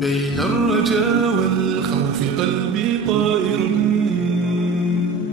بين الرجا والخوف قلبي طائر.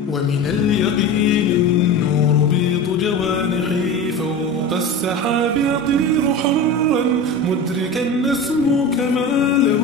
ومن اليقين النور بيض جوانحي فوق السحاب يطير حرا مدركا أسمو كماله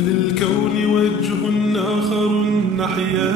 للكون وجه آخر نحيا.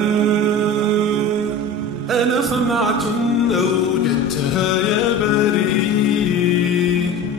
أنا صنعة أوجدتها يا باري.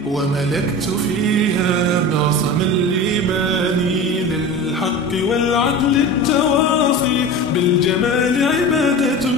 وملكت فيها معصم الإيمان للحق والعدل التواصي بالجمال عبادة.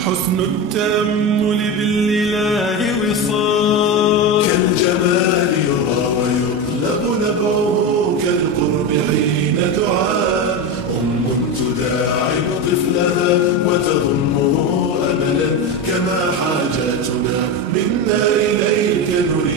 حسن التأمل بالإله وصال. كالجمال يرى ويطلب نبعه كالقرب حين دعاء أم تداعب طفلها وتضمه أملا كما حاجاتنا منا إليك نريد.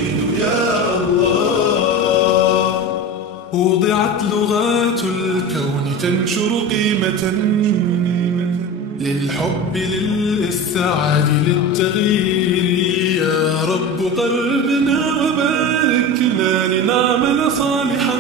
وضعت لغات الكون تنشر قيمة للحب للإسعاد للتغيير. يا رب قربنا وباركنا لنعمل صالحا.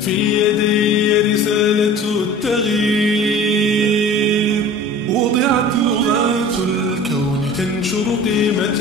في يدي رسالة التغيير. وضعت لغات الكون تنشر قيمة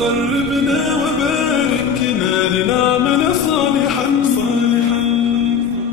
قربنا وباركنا لنعمل صالحا صالحا.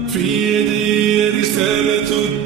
في يدي رسالة